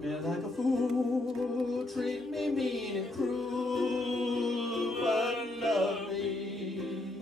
Treat me like a fool, treat me mean and cruel, but love me.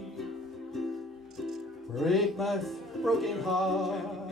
Break my broken heart,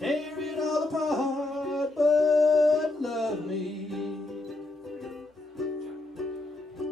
tear it all apart, but love me.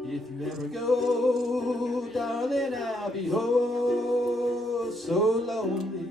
If you ever go, darling, I'll be oh so lonely.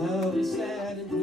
I'll be sad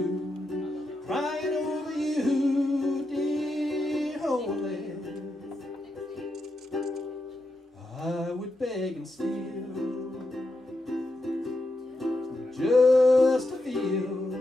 and steal just to feel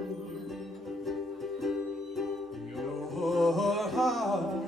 your heart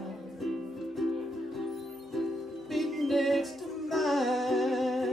beating next to mine.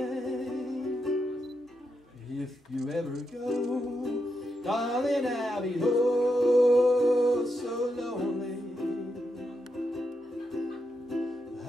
If you ever go, darling, I'll be oh so lonely.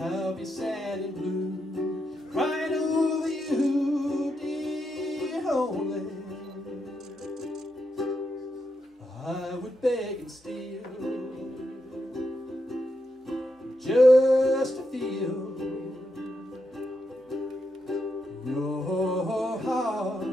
I'll be sad and blue, lonely. I would beg and steal just to feel your heart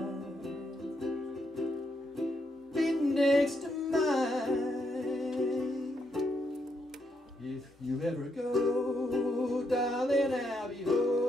be next to mine. If you ever go, darling, I'll be home.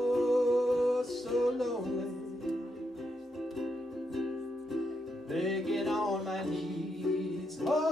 He's. Oh.